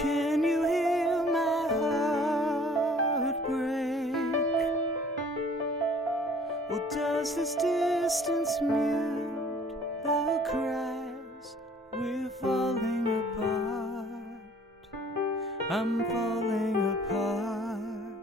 Can you hear my heart break? Or does this distance mute the cries? We're falling apart. I'm falling apart.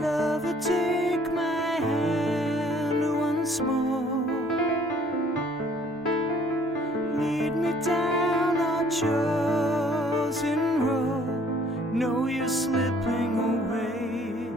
Lover, take my hand once more. Lead me down our chosen road. Know you're slipping away.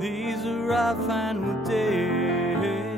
These are our final days.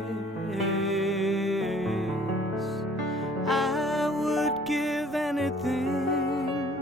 I would give anything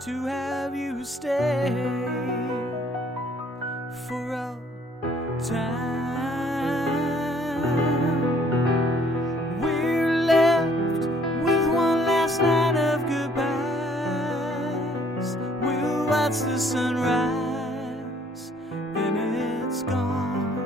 to have you stay for all time. Watch the sunrise, then it's gone.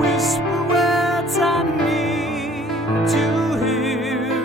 Whisper words I need to hear.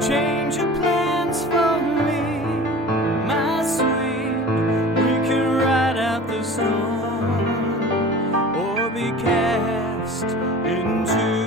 Change your plans for me, my sweet. We can ride out the storm or be cast into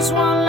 with this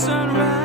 sunrise.